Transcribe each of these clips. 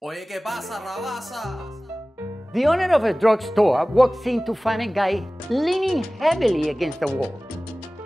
Oye, ¿qué pasa, Rabasa? The owner of a drugstore walks in to find a guy leaning heavily against the wall.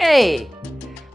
Hey,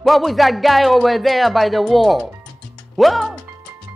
what was that guy over there by the wall? Well,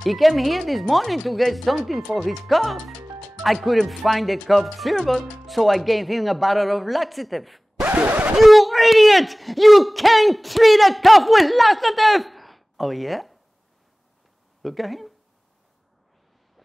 he came here this morning to get something for his cough. I couldn't find a cough syrup, so I gave him a bottle of laxative. You idiot! You can't treat a cough with laxative! Oh, yeah? Look at him.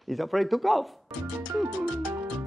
He's afraid to cough.